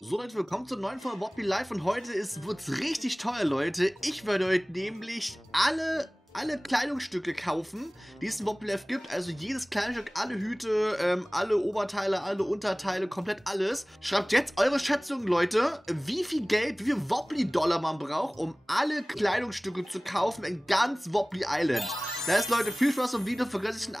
So Leute, willkommen zur neuen Folge Wobbly Live und heute wird es richtig teuer, Leute. Ich werde heute nämlich alle alle Kleidungsstücke kaufen, die es in Wobbly gibt. Also jedes Kleidungsstück, alle Hüte, ähm, alle Oberteile, alle Unterteile, komplett alles. Schreibt jetzt eure Schätzung, Leute, wie viel Geld, wie viel Wobbly-Dollar man braucht, um alle Kleidungsstücke zu kaufen in ganz Wobbly Island. Das heißt, Leute, viel Spaß am Video. Vergesst nicht ein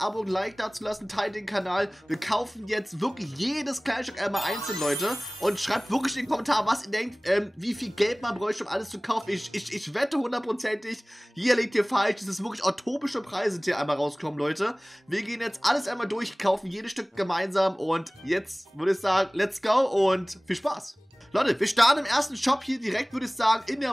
Abo und ein Like dazulassen. Teilt den Kanal. Wir kaufen jetzt wirklich jedes Kleidungsstück einmal einzeln, Leute. Und schreibt wirklich in den Kommentar, was ihr denkt, ähm, wie viel Geld man bräuchte, um alles zu kaufen. Ich, ich, ich wette hundertprozentig, hier liegt ihr falsch. Das ist wirklich utopische Preise, die hier einmal rauskommen, Leute. Wir gehen jetzt alles einmal durch, kaufen jedes Stück gemeinsam. Und jetzt würde ich sagen, let's go und viel Spaß. Leute, wir starten im ersten Shop hier direkt, würde ich sagen, in der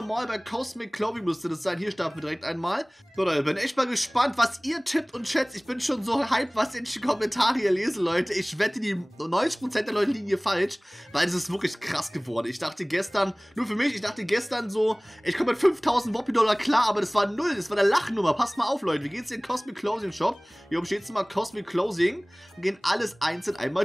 Mall bei Cosmic Clothing müsste das sein. Hier starten wir direkt einmal. So, Leute, bin echt mal gespannt, was ihr tippt und schätzt. Ich bin schon so hyped, was ich in die Kommentare hier lese, Leute. Ich wette, die 90% der Leute liegen hier falsch, weil es ist wirklich krass geworden. Ich dachte gestern, nur für mich, ich dachte gestern so, ich komme mit 5000 Woppi-Dollar klar, aber das war null, das war eine Lachnummer. Passt mal auf, Leute. Wir gehen jetzt in den Cosmic Clothing Shop. Hier oben steht jetzt mal Cosmic Clothing und gehen alles einzeln einmal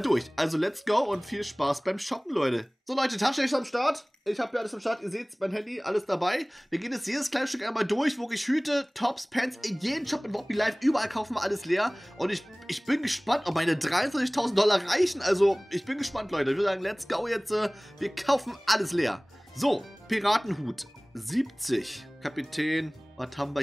durch. Also, let's go und viel Spaß beim Shoppen, Leute. So Leute, Taschenrechner am Start. Ich habe ja alles am Start. Ihr seht mein Handy, alles dabei. Wir gehen jetzt jedes Kleidungsstück einmal durch, wo ich Hüte, Tops, Pants, in jedem Shop in Wobby Live, überall kaufen wir alles leer. Und ich, ich bin gespannt, ob meine 23.000 Dollar reichen. Also, ich bin gespannt, Leute. Ich würde sagen, let's go jetzt. Äh, wir kaufen alles leer. So, Piratenhut 70. Kapitän, was haben wir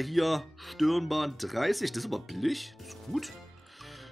hier? Stirnband 30. Das ist aber billig. Das ist gut.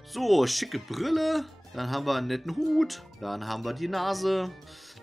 So, schicke Brille. Dann haben wir einen netten Hut. Dann haben wir die Nase.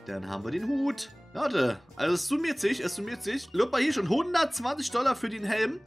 Dann haben wir den Hut. Warte, also es summiert sich, es summiert sich. Look mal hier schon 120 Dollar für den Helm.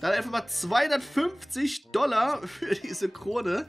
Dann einfach mal 250 Dollar für diese Krone.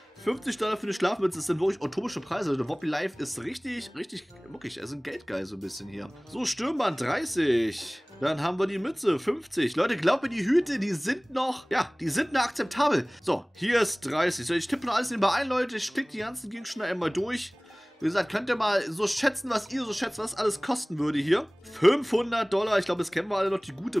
50 Dollar für eine Schlafmütze das sind wirklich utopische Preise. Der Wobbly Life ist richtig, richtig, wirklich, also ein Geldgeil so ein bisschen hier. So, Stirnband 30. Dann haben wir die Mütze 50. Leute, glaubt mir, die Hüte, die sind noch, ja, die sind noch akzeptabel. So, hier ist 30. So, ich tippe noch alles nebenbei ein, Leute. Ich klicke die ganzen Gegenstände einmal durch. Wie gesagt, könnt ihr mal so schätzen, was ihr so schätzt, was alles kosten würde hier. 500 Dollar, ich glaube, das kennen wir alle noch, die gute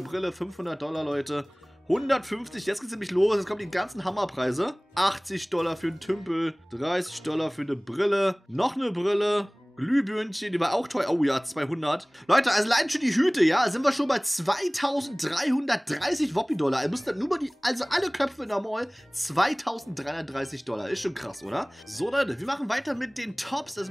Brille. 500 Dollar, Leute. 150, jetzt geht's nämlich los, jetzt kommen die ganzen Hammerpreise. 80 Dollar für einen Tümpel, 30 Dollar für eine Brille, noch eine Brille, Glühbirnchen, die war auch teuer. Oh ja, 200. Leute, also allein schon die Hüte, ja, sind wir schon bei 2330 Woppi-Dollar. Ihr müsst dann nur mal die, also alle Köpfe in der Mall, 2330 Dollar. Ist schon krass, oder? So, Leute, wir machen weiter mit den Tops. Also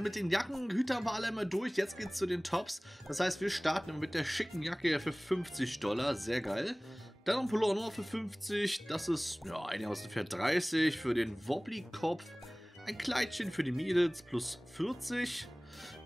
mit den Jacken, Hüte haben wir alle immer durch. Jetzt geht's zu den Tops. Das heißt, wir starten mit der schicken Jacke für 50 Dollar. Sehr geil. Dann ein Pullover noch für 50. Das ist, ja, einigermaßen für 30. Für den Wobbly-Kopf. Ein Kleidchen für die Mädels plus 40.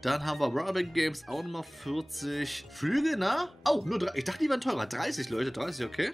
Dann haben wir Rubber Games auch nochmal 40. Flügel, na? Oh, nur 3. Ich dachte, die waren teurer. 30, Leute. 30, okay.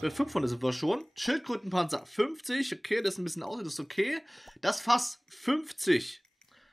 Bei 500 sind wir schon. Schildkrötenpanzer 50. Okay, das ist ein bisschen aus, das ist okay. Das Fass 50.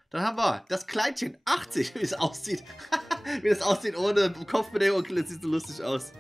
Dann haben wir das Kleidchen 80, wie es aussieht. wie das aussieht ohne Kopfbedeckung. Okay, das sieht so lustig aus.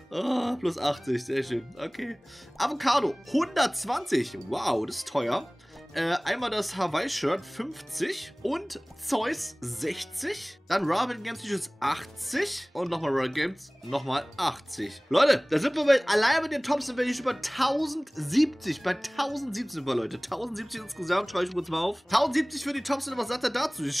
Oh, plus 80, sehr schön. Okay. Avocado 120. Wow, das ist teuer. Äh, einmal das Hawaii-Shirt 50 und Zeus 60. Dann Robin Games T-Shirts 80 und nochmal Robin Games nochmal 80. Leute, da sind wir bei, allein mit den Tops sind wir hier über 1070. Bei 1070 sind wir, Leute. 1070 insgesamt, schreibe ich kurz mal auf. 1070 für die Tops und was sagt dazu? Das ist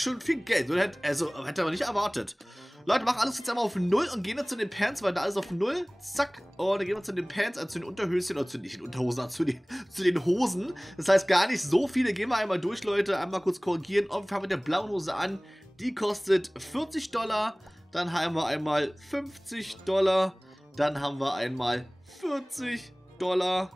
schon viel Geld. Also, hätte er aber nicht erwartet. Leute, machen alles jetzt einmal auf 0 und gehen jetzt zu den Pants, weil da alles auf 0. Zack. Und dann gehen wir zu den Pants, also zu den Unterhöschen, oder zu nicht den Unterhosen, zu den, zu den Hosen. Das heißt gar nicht so viele. Gehen wir einmal durch, Leute. Einmal kurz korrigieren. Und wir fangen mit der blauen Hose an. Die kostet 40 Dollar. Dann haben wir einmal 50 Dollar. Dann haben wir einmal 40 Dollar.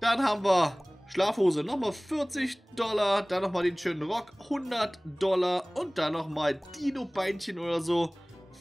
Dann haben wir Schlafhose nochmal 40 Dollar. Dann nochmal den schönen Rock 100 Dollar. Und dann nochmal Dino-Beinchen oder so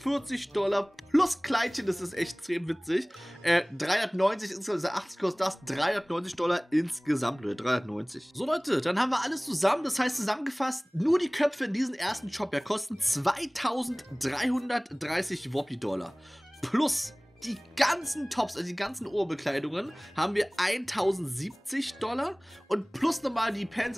40 Dollar plus Kleidchen, das ist echt extrem witzig. Äh, 390 insgesamt, 80 kostet das, 390 Dollar insgesamt, Leute, 390. So Leute, dann haben wir alles zusammen, das heißt zusammengefasst, nur die Köpfe in diesem ersten Shop ja kosten 2330 Woppi-Dollar. Plus die ganzen Tops, also die ganzen Oberbekleidungen, haben wir 1070 Dollar. Und plus nochmal die Pants,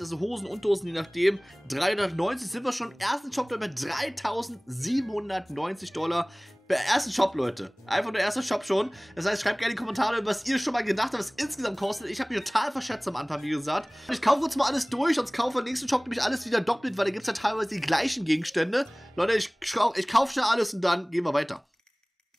also Hosen, und Dosen, je nachdem, 390 sind wir schon im ersten Shop bei 3790 Dollar ersten Shop, Leute. Einfach der erste Shop schon. Das heißt, schreibt gerne in die Kommentare, was ihr schon mal gedacht habt, was insgesamt kostet. Ich habe mich total verschätzt am Anfang, wie gesagt. Ich kaufe kurz mal alles durch, sonst kaufe im nächsten Shop nämlich alles wieder doppelt, weil da gibt es ja teilweise die gleichen Gegenstände. Leute, ich, ich kaufe schnell alles und dann gehen wir weiter.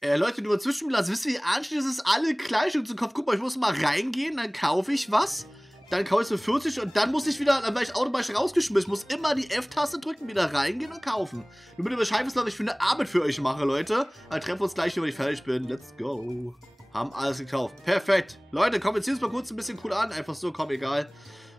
Äh, Leute, nur Zwischenbilanz. Wisst ihr, wie anstrengend ist, alle Kleidung zu kaufen? Guck mal, ich muss mal reingehen, dann kaufe ich was dann kaufe ich für 40 und dann muss ich wieder, dann werde ich automatisch rausgeschmissen. Muss immer die F-Taste drücken, wieder reingehen und kaufen. Damit ihr Bescheid wisst, was ich für eine Arbeit für euch mache, Leute. Dann treffen wir uns gleich, wenn ich fertig bin. Let's go. Haben alles gekauft. Perfekt. Leute, komm, jetzt ziehen wir uns mal kurz ein bisschen cool an. Einfach so, komm, egal.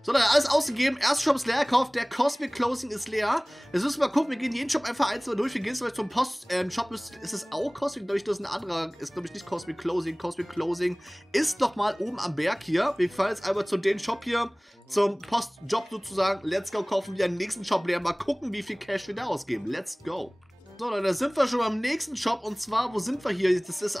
So, dann alles ausgegeben. Erster Shop ist leer gekauft. Der Cosmic Closing ist leer. Jetzt müssen wir mal gucken. Wir gehen jeden Shop einfach einzeln durch. Wir gehen jetzt zum Post-Shop. Ähm, ist, es auch Cosmic? Glaube ich, das ist ein anderer. Ist, glaube ich, nicht Cosmic Closing. Cosmic Closing ist doch mal oben am Berg hier. Wir fahren jetzt einmal zu dem Shop hier. Zum Post-Job sozusagen. Let's go. Kaufen wir den nächsten Shop leer. Mal gucken, wie viel Cash wir da ausgeben. Let's go. So, Leute, da sind wir schon beim nächsten Shop. Und zwar, wo sind wir hier? Das ist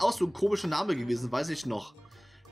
auch so ein komischer Name gewesen. Weiß ich noch.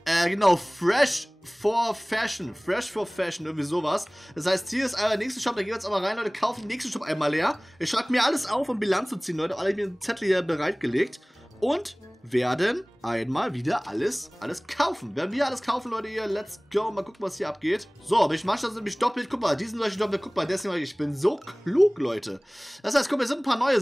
Äh, genau, Fresh for Fashion. Fresh for Fashion, irgendwie sowas. Das heißt, hier ist einmal der nächste Shop, da gehen wir jetzt einmal rein, Leute, kaufen den nächsten Shop einmal leer. Ich schreibe mir alles auf, um Bilanz zu ziehen, Leute. Alle mir einen Zettel hier bereitgelegt. Und werden einmal wieder alles, alles kaufen. Werden wir alles kaufen, Leute, hier. Let's go. Mal gucken, was hier abgeht. So, aber ich mache das nämlich doppelt. Guck mal, diesen solche doppelt. Guck mal, deswegen, ich bin so klug, Leute. Das heißt, guck mal, es sind ein paar neue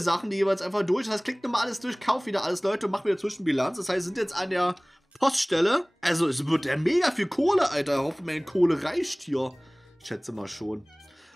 Sachen, die jeweils einfach durch. Das heißt, klickt nochmal alles durch, kauf wieder alles, Leute, und mach wieder Zwischenbilanz. Das heißt, sind jetzt an der Poststelle. Also es wird ja mega viel Kohle, Alter. Hoffen wir, Kohle reicht hier. Ich schätze mal schon.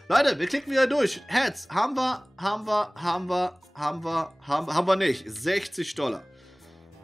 Leute, wir klicken wieder durch. Heads, haben wir, haben wir, haben wir, haben wir, haben wir, haben wir nicht. 60 Dollar.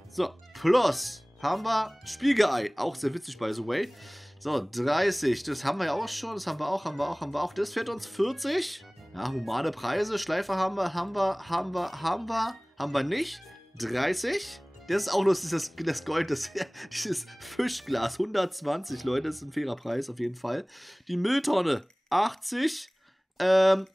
So, plus haben wir Spiegelei. Auch sehr witzig, by the way. So, 30. Das haben wir ja auch schon. Das haben wir auch, haben wir auch, haben wir auch. Das fährt uns 40. Ja, humane Preise. Schleifer haben wir, haben wir, haben wir, haben wir, haben wir nicht. 30. Das ist auch nur dieses, das Gold, das, dieses Fischglas. 120, Leute, das ist ein fairer Preis auf jeden Fall. Die Mülltonne, 80. Ähm,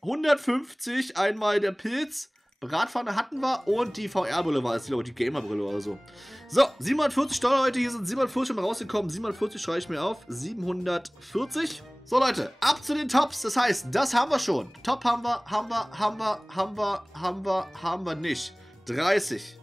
150, einmal der Pilz. Bratpfanne hatten wir und die VR-Brille war es, glaube die Gamer-Brille oder so. So, 740 Dollar, Leute, hier sind 740 mal rausgekommen. 740 schreibe ich mir auf. 740. So, Leute, ab zu den Tops. Das heißt, das haben wir schon. Top haben wir, haben wir, haben wir, haben wir, haben wir, haben wir nicht. 30.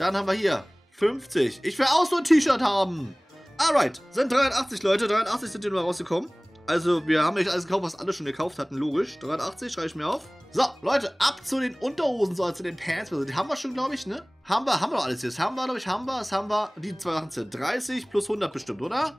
Dann haben wir hier 50. Ich will auch so ein T-Shirt haben. Alright, sind 83 Leute. 83 sind hier nur rausgekommen. Also, wir haben nicht alles gekauft, was alle schon gekauft hatten, logisch. 83, schreibe ich mir auf. So, Leute, ab zu den Unterhosen, so zu den Pants. Also, die haben wir schon, glaube ich, ne? Haben wir, haben wir doch alles jetzt. Haben wir, glaube ich, haben wir. Das haben wir. Die zwei Sachen sind 30 plus 100 bestimmt, oder?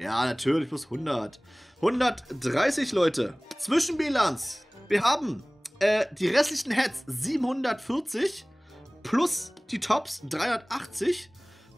Ja, natürlich, plus 100. 130, Leute. Zwischenbilanz. Wir haben äh, die restlichen Heads 740 plus die Tops 380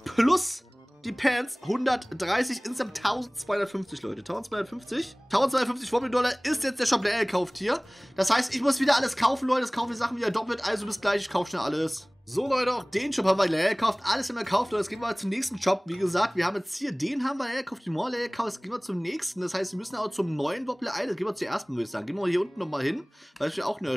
plus die Pants 130, insgesamt 1250, Leute. 1250. 1250 Wobble-Dollar ist jetzt der Shop, der gekauft hier. Das heißt, ich muss wieder alles kaufen, Leute. Das kaufen die Sachen wieder doppelt. Also bis gleich, ich kaufe schnell alles. So, Leute, auch den Shop haben wir leer gekauft. Alles haben wir gekauft. Leute, jetzt gehen wir zum nächsten Shop. Wie gesagt, wir haben jetzt hier, den haben wir leer gekauft, die Mall leer gekauft. Jetzt gehen wir zum nächsten. Das heißt, wir müssen auch zum neuen Wobble Island. Gehen wir zuerst, würde ich sagen. Gehen wir hier unten nochmal hin. Weil ich auch einen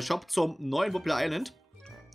Shop zum neuen Wobble Island.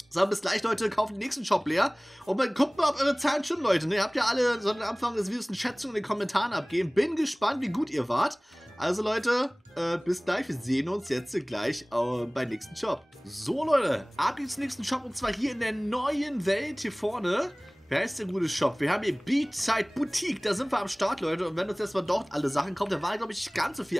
So, bis gleich, Leute. Kauft den nächsten Shop leer. Und man, guckt mal, ob eure Zahlen stimmen, Leute. Ne? Ihr habt ja alle so am Anfang des Videos eine Schätzung in den Kommentaren abgeben. Bin gespannt, wie gut ihr wart. Also, Leute, äh, bis gleich. Wir sehen uns jetzt gleich äh, beim nächsten Shop. So, Leute. Ab geht's zum nächsten Shop. Und zwar hier in der neuen Welt hier vorne. Wer ist der gute Shop? Wir haben hier Beachside Boutique. Da sind wir am Start, Leute. Und wenn uns jetzt mal dort alle Sachen kommt, da war, glaube ich, nicht ganz so viel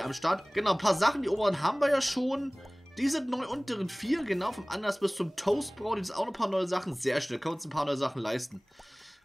am Start. Genau, ein paar Sachen. Die oberen haben wir ja schon. Diese neun unteren vier, genau vom Anlass bis zum Toastbrot, die sind auch noch ein paar neue Sachen. Sehr schnell, können wir uns ein paar neue Sachen leisten.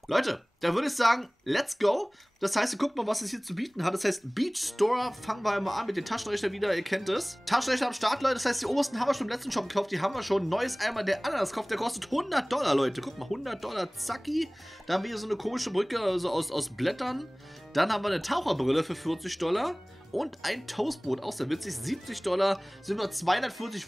Leute, da würde ich sagen, let's go. Das heißt, wir gucken mal, was es hier zu bieten hat. Das heißt, Beach Store, fangen wir mal an mit den Taschenrechner wieder, ihr kennt es. Taschenrechner am Start, Leute. Das heißt, die obersten haben wir schon im letzten Shop gekauft, die haben wir schon. Neues einmal der Ananaskopf, der kostet 100 Dollar, Leute. Guck mal, 100 Dollar, zacki. Da haben wir hier so eine komische Brücke, also aus, aus Blättern. Dann haben wir eine Taucherbrille für 40 Dollar und ein Toastbrot. Auch sehr witzig. 70 Dollar sind wir 240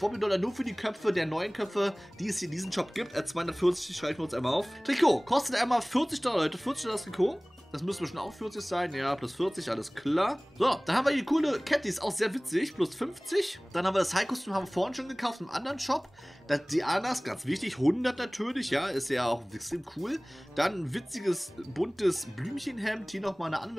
Wobble-Dollar nur für die Köpfe der neuen Köpfe, die es hier in diesem Shop gibt. Äh, 240 schreiben wir uns einmal auf. Trikot kostet einmal 40 Dollar, Leute. 40 Dollar das Trikot. Das müsste schon auch 40 sein. Ja, plus 40, alles klar. So, dann haben wir die coole Cat, die ist auch sehr witzig. Plus 50. Dann haben wir das High-Kostüm, haben wir vorhin schon gekauft im anderen Shop. Das Dianas, ganz wichtig, 100 natürlich, ja, ist ja auch extrem cool. Dann ein witziges, buntes Blümchenhemd, hier nochmal eine andere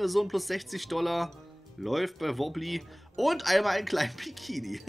Version, plus 60 Dollar. Läuft bei Wobbly. Und einmal einen kleinen Bikini.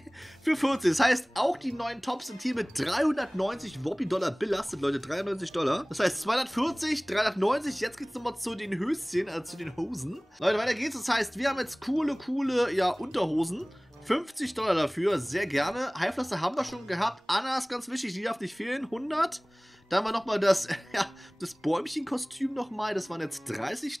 Für 40. Das heißt, auch die neuen Tops sind hier mit 390 Wobbly-Dollar belastet, Leute. 93 Dollar. Das heißt, 240, 390. Jetzt geht es nochmal zu den Höschen, also zu den Hosen. Leute, weiter geht's. Das heißt, wir haben jetzt coole, coole, ja, Unterhosen. 50 Dollar dafür, sehr gerne. Heilpflaster haben wir schon gehabt. Anna ist ganz wichtig, die darf nicht fehlen. 100. Dann wir nochmal das, ja, das Bäumchenkostüm nochmal. Das waren jetzt 30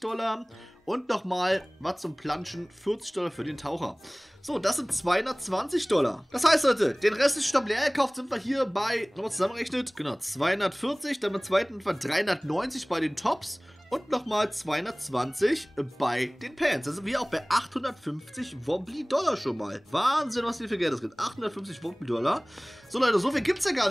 Dollar. Und nochmal was zum Planschen, 40 Dollar für den Taucher. So, das sind 220 Dollar. Das heißt, Leute, den Rest ist Stopp leer gekauft, sind wir hier bei, nochmal zusammenrechnet, genau, 240, dann mit zweiten etwa 390 bei den Tops und nochmal 220 bei den Pants. Da sind wir auch bei 850 Wobbly-Dollar schon mal. Wahnsinn, was hier für Geld es gibt. 850 Wobbly-Dollar. So Leute, so viel gibt es ja gar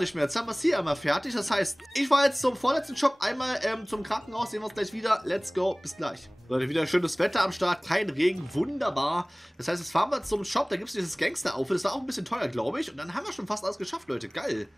nicht mehr. Jetzt haben wir es hier einmal fertig. Das heißt, ich war jetzt zum vorletzten Shop einmal ähm, zum Krankenhaus. Sehen wir uns gleich wieder. Let's go. Bis gleich. Leute, wieder schönes Wetter am Start. Kein Regen. Wunderbar. Das heißt, jetzt fahren wir zum Shop. Da gibt es dieses Gangster-Outfit. Das war auch ein bisschen teuer, glaube ich. Und dann haben wir schon fast alles geschafft, Leute. Geil.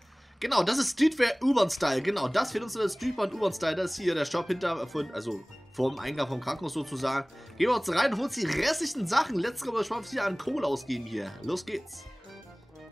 Genau, das ist Streetwear U-Bahn-Style. Genau, das fehlt uns in der Streetwear U-Bahn-Style. Das ist hier der Shop hinter, also vor dem Eingang vom Krankenhaus sozusagen. Gehen wir uns rein und holen uns die restlichen Sachen. Letztes Mal mal hier an Kohle ausgeben hier. Los geht's.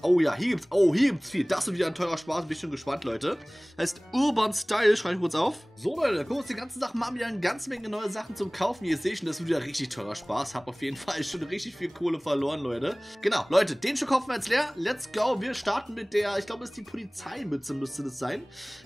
Oh ja, hier gibt's, oh, hier gibt's viel. Das ist wieder ein teurer Spaß. Bin ich schon gespannt, Leute. Heißt Urban Style, schreibe ich kurz auf. So, Leute, da gucken uns die ganzen Sachen mal wieder eine ganze Menge neue Sachen zum Kaufen. Ihr seht schon, das ist wieder richtig teurer Spaß. Hab auf jeden Fall schon richtig viel Kohle verloren, Leute. Genau, Leute, den schon kaufen wir jetzt leer. Let's go. Wir starten mit der, ich glaube, das ist die Polizeimütze, müsste das sein.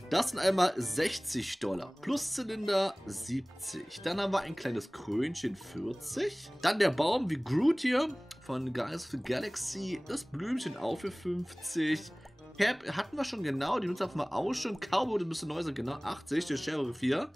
Das sind einmal 60 Dollar. Pluszylinder 70. Dann haben wir ein kleines Krönchen 40. Dann der Baum wie Groot hier von Guys of the Galaxy. Das Blümchen auch für 50. Cap hatten wir schon genau, die Nutzer hatten wir auch schon. Cowboy, das müsste neu sein, genau, 80, der Sheriff 4.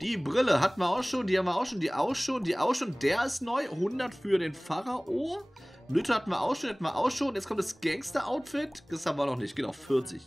Die Brille hatten wir auch schon, die haben wir auch schon, die auch schon, die auch schon. Der ist neu, 100 für den Pharao. Nütte hatten wir auch schon, hatten wir auch schon. Jetzt kommt das Gangster-Outfit, das haben wir noch nicht, genau, 40.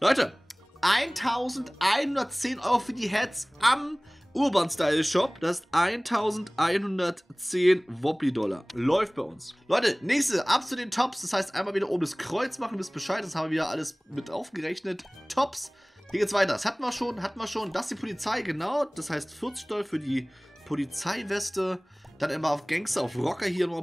Leute, 1110 Euro für die Heads am Urban Style Shop. Das ist 1110 Wobbly-Dollar. Läuft bei uns. Leute, nächste, ab zu den Tops. Das heißt, einmal wieder oben das Kreuz machen, wisst Bescheid. Das haben wir wieder alles mit aufgerechnet. Tops. Hier geht's weiter. Das hatten wir schon, hatten wir schon. Das ist die Polizei, genau. Das heißt 40 Dollar für die Polizeiweste. Dann immer auf Gangster, auf Rocker hier nochmal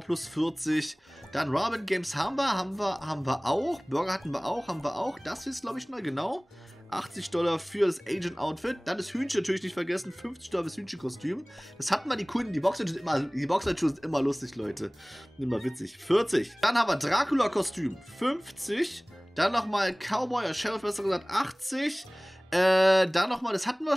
plus 40. Dann Robin Games haben wir, haben wir, haben wir auch. Burger hatten wir auch, haben wir auch. Das ist, glaube ich, neu, genau. 80 Dollar für das Agent-Outfit. Dann das Hühnchen natürlich nicht vergessen, 50 Dollar fürs Hühnchenkostüm. Das hatten wir die Kunden, die Boxhandschuhe sind sind immer lustig, Leute. Immer witzig. 40. Dann haben wir Dracula-Kostüm, 50. Dann nochmal Cowboy, oder Sheriff besser gesagt, 80. Äh, dann nochmal, das hatten wir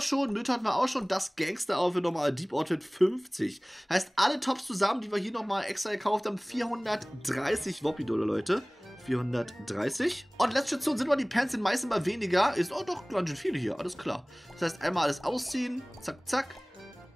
schon, Nöte hatten wir auch schon, das Gangster-Outfit nochmal, Deep Outfit 50. Heißt, alle Tops zusammen, die wir hier nochmal extra gekauft haben, 430 Woppi-Dollar, Leute. 430. Und letzte Station sind wir die Pants sind meistens mal weniger. Ist auch doch ganz schön viele hier, alles klar. Das heißt, einmal alles ausziehen, zack, zack.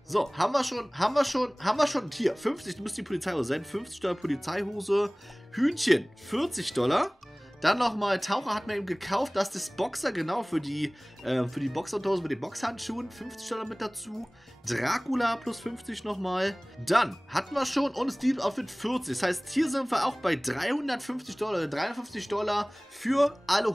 So, haben wir schon, haben wir schon, haben wir schon, hier, 50, müsste die Polizeihose sein, 50 Dollar Polizeihose, Hühnchen, 40 Dollar. Dann nochmal, Taucher hat man eben gekauft, das ist Boxer, genau, für die, äh, für die Boxerhose mit den Boxhandschuhen, 50 Dollar mit dazu. Dracula plus 50 nochmal. Dann hatten wir schon und Steve Outfit 40. Das heißt, hier sind wir auch bei 350 Dollar, 350 Dollar für alle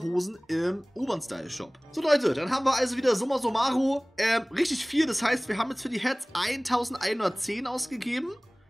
Hosen im Urban Style Shop. So Leute, dann haben wir also wieder summa summarum ähm, richtig viel. Das heißt, wir haben jetzt für die Heads 1110 ausgegeben.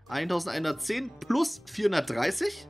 1110 plus 430.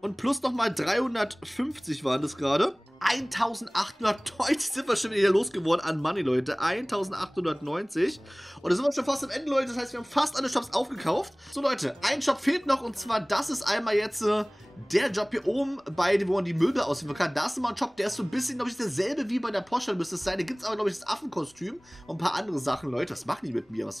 Und plus nochmal 350 waren das gerade. 1890 sind wir schon wieder losgeworden an Money, Leute. 1890. Und da sind wir schon fast am Ende, Leute. Das heißt, wir haben fast alle Shops aufgekauft. So, Leute, ein Shop fehlt noch. Und zwar, das ist einmal jetzt äh, der Job hier oben, bei dem, wo man die Möbel ausliefern kann. Da ist immer ein Shop, der ist so ein bisschen, glaube ich, derselbe wie bei der Poststelle müsste es sein. Da gibt es aber, glaube ich, das Affenkostüm und ein paar andere Sachen. Leute, was machen die mit mir? Was ist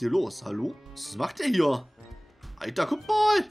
hier los? Hallo? Was macht der hier? Alter, guck mal.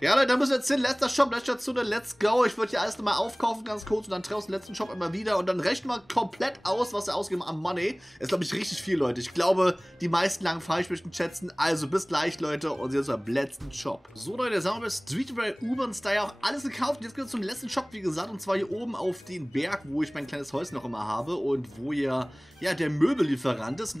Ja, Leute, da müssen wir jetzt hin. Letzter Shop, letzte Station, let's go. Ich würde hier alles nochmal aufkaufen, ganz kurz. Und dann treffen wir den letzten Shop immer wieder. Und dann rechnen wir komplett aus, was wir ausgeben am Money. Ist, glaube ich, richtig viel, Leute. Ich glaube, die meisten lagen falsch möchten schätzen. Also bis gleich, Leute. Und jetzt beim letzten Shop. So, Leute, jetzt haben wir Street Rail, Urban Style auch alles gekauft. Jetzt geht es zum letzten Shop, wie gesagt. Und zwar hier oben auf den Berg, wo ich mein kleines Häuschen noch immer habe. Und wo ja, ja der Möbellieferant ist. Und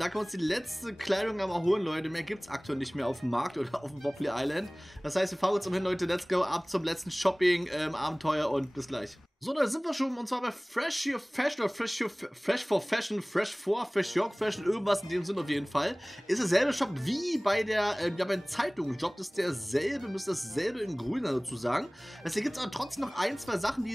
da können wir uns die letzte Kleidung einmal holen, Leute. Mehr gibt es aktuell nicht mehr auf dem Markt oder auf dem Wobbly Island. Das heißt, wir fahren uns umhin, Leute. Let's go ab zum letzten Shopping-Abenteuer ähm, und bis gleich. So, da sind wir schon und zwar bei Fresh Your Fashion oder Fresh, Your, Fresh for Fashion, Fresh for, Fresh York Fashion, irgendwas in dem Sinn auf jeden Fall. Ist derselbe Shop wie bei der, äh, ja, beim Zeitungsjob, ist derselbe, müsste dasselbe in grün sozusagen. Hier gibt es aber trotzdem noch ein, zwei Sachen, die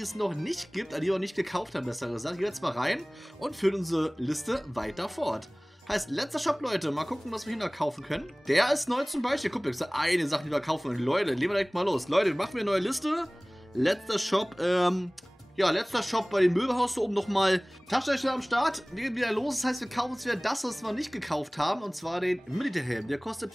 es noch nicht gibt, die wir auch nicht gekauft haben, besser gesagt. Gehen wir jetzt mal rein und führen unsere Liste weiter fort. Heißt, letzter Shop, Leute. Mal gucken, was wir hier noch kaufen können. Der ist neu zum Beispiel. Guck mal, eine Sache, die wir kaufen können. Leute, legen wir direkt mal los. Leute, machen wir eine neue Liste. Letzter Shop, ähm... Ja, letzter Shop bei dem Möbelhaus da oben nochmal. Taschenrechner am Start. Legen wieder los. Das heißt, wir kaufen uns wieder das, was wir nicht gekauft haben. Und zwar den Militärhelm. Der kostet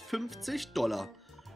50 Dollar.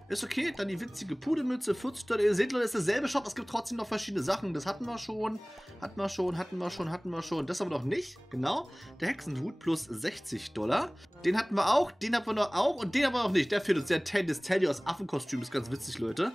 Ist okay, dann die witzige Pudelmütze, 40 Dollar. Ihr seht, Leute, ist derselbe Shop. Es gibt trotzdem noch verschiedene Sachen. Das hatten wir schon, hatten wir schon, hatten wir schon, hatten wir schon. Das haben wir noch nicht, genau. Der Hexenhut plus 60 Dollar. Den hatten wir auch, den haben wir noch auch und den haben wir noch nicht. Der fehlt uns, der das Teddy aus Affenkostüm. Ist ganz witzig, Leute.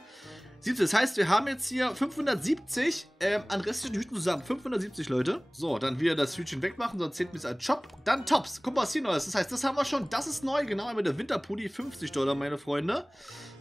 Siehst du, das heißt, wir haben jetzt hier 570 ähm, an restlichen Hüten zusammen. 570, Leute. So, dann wieder das Hütchen wegmachen, sonst zählt mir als Shop. Dann Tops. Guck mal, was hier neu ist. Das heißt, das haben wir schon. Das ist neu, genau, mit der Winterpulli. 50 Dollar, meine Freunde.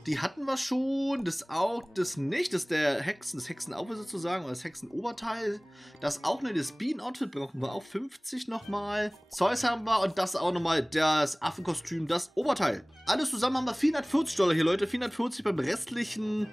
Die hatten wir schon. Das auch, das nicht. Das ist der Hexen, das Hexenaufwärts sozusagen, oder das Hexenoberteil. Das auch nur das Bienen-Outfit brauchen wir auch 50 nochmal. Zeus haben wir und das auch nochmal das Affenkostüm, das Oberteil. Alles zusammen haben wir 440 Dollar hier, Leute. 440 beim restlichen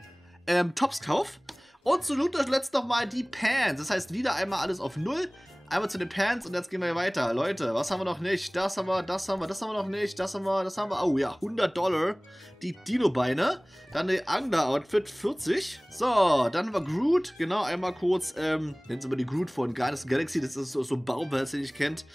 ähm, Tops kauf. Und zu guter Letzt nochmal die Pants. Das heißt, wieder einmal alles auf Null. Einmal zu den Pants und jetzt gehen wir weiter. Leute, was haben wir noch nicht? Das haben wir, das haben wir, das haben wir noch nicht. Das haben wir, das haben wir. Oh ja, 100 Dollar. Die Dino-Beine. Dann die Angler-Outfit, 40. So, dann haben wir Groot. Genau, einmal kurz, ähm, nennen Sie mal die Groot von Guardians Galaxy. Das ist so, so ein Baum, wer es nicht kennt.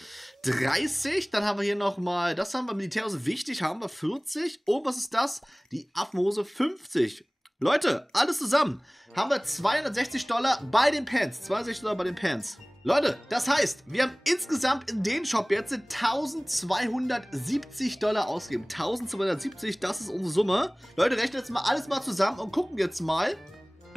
30. Dann haben wir hier nochmal, das haben wir Militärhose wichtig, haben wir 40. Und was ist das? Die Affenhose 50. Leute, alles zusammen haben wir 260 Dollar bei den Pants. 260 Dollar bei den Pants. Leute, das heißt, wir haben insgesamt in den Shop jetzt 1270 Dollar ausgegeben. 1270, das ist unsere Summe. Leute, rechnen jetzt mal alles mal zusammen und gucken jetzt mal,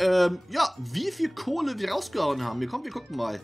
ähm, ja, wie viel Kohle wir rausgehauen haben. Wir kommen, wir gucken mal.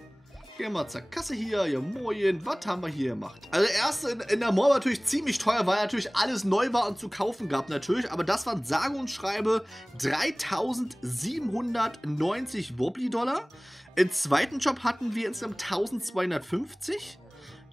Gehen wir mal zur Kasse hier. Ja, moin. Was haben wir hier gemacht? Also, erst in, in der Mall war natürlich ziemlich teuer, weil natürlich alles neu war und zu kaufen gab, natürlich. Aber das waren sage und schreibe 3790 Wobbly-Dollar. Im zweiten Job hatten wir insgesamt 1250.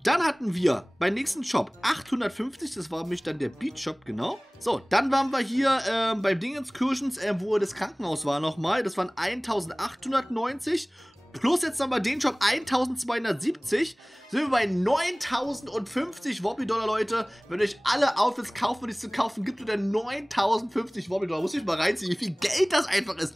Dann hatten wir beim nächsten Shop 850, das war nämlich dann der Beat Shop, genau. So, dann waren wir hier äh, beim Dingenskirchens, äh, wo das Krankenhaus war nochmal. Das waren 1890 Plus jetzt nochmal den Shop 1270. Sind wir bei 9050 Wobbly-Dollar, Leute. Wenn euch alle Outfits kauft, wenn ich zu kaufen, gibt dann 9050 Wobbly-Dollar. Muss ich mal reinziehen, wie viel Geld das einfach ist.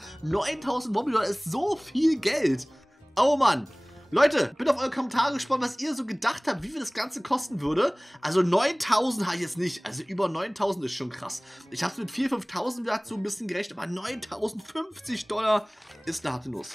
9000 Wobbly-Dollar ist so viel Geld. Oh Mann. Leute, bin auf eure Kommentare gespannt, was ihr so gedacht habt, wie viel das Ganze kosten würde. Also 9000 habe ich jetzt nicht. Also über 9000 ist schon krass. Ich habe es mit 4.000, 5.000 so ein bisschen gerechnet, aber 9050 Dollar ist eine harte Nuss.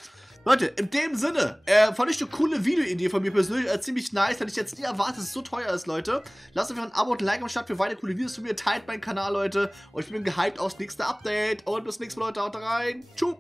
Leute, in dem Sinne, äh, fand ich eine coole Videoidee von mir persönlich, äh, ziemlich nice. Hätte ich jetzt nie erwartet, dass es so teuer ist, Leute. Lasst einfach ein Abo und ein Like am Start für weitere coole Videos von mir. Teilt meinen Kanal, Leute. Und ich bin gehypt aufs nächste Update. Und bis nächstes Mal, Leute. Haut rein. Tschüss.